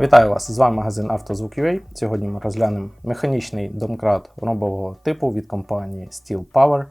Вітаю вас! З вами магазин «Автозвук.UA». Сьогодні ми розглянемо механічний домкрат ромбового типу від компанії Steel Power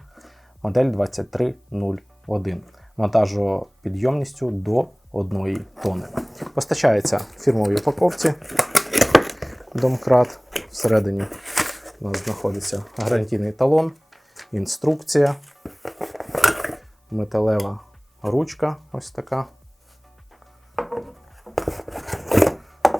модель 2301 вантажопідйомністю до 1 тонни. Постачається в фірмовій упаковці домкрат. Всередині у нас знаходиться гарантійний талон, інструкція, металева ручка ось така.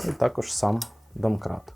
І також сам домкрат.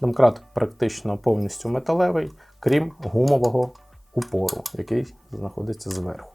Домкрат практично повністю металевий, крім гумового упору, який знаходиться зверху.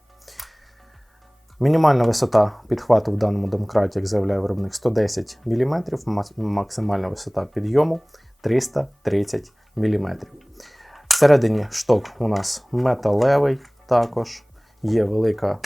Мінімальна висота підхвату в даному домкраті, як заявляє виробник, 110 мм, максимальна висота підйому 330 мм. Всередині шток у нас металевий, також є велика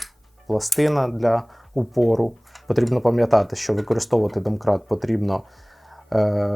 пластина для упору. Потрібно пам'ятати, що використовувати домкрат потрібно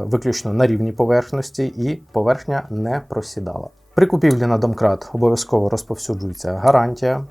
виключно на рівній поверхності і поверхня не просідала. При купівлі на домкрат обов'язково розповсюджується гарантія.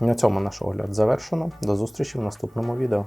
На цьому наш огляд завершено. До зустрічі в наступному відео.